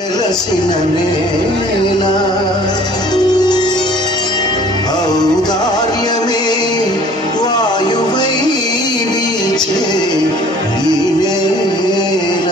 వెలసిన నేల ఔదార్యమే వాయువై వీచే ఈ నేల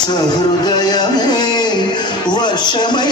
సహృదయమే వర్షమై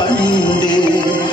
Anh.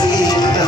see.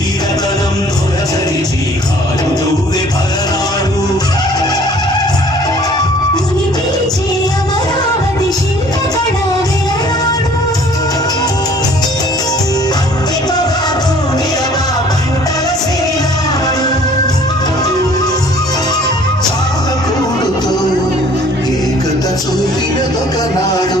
సొలిగినదొక నాడు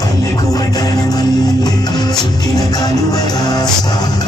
పల్లెకు వడ్డాన మల్లె చుట్టిన కాలువ రాస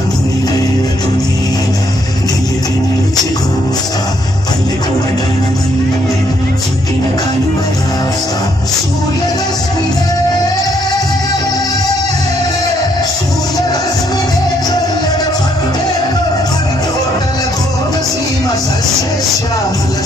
ముని వేయకు మీద దియ్య తిని రుచి కూస పల్లెకు వడ్డాన మల్లె చుట్టిన కాలువ రాస సూర్యరశ్మిగా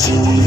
see you.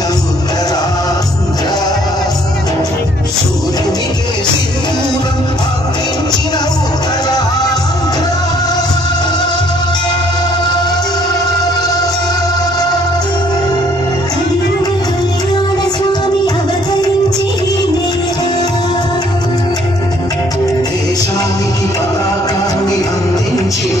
దేశానికి పతాకాన్ని అందించిన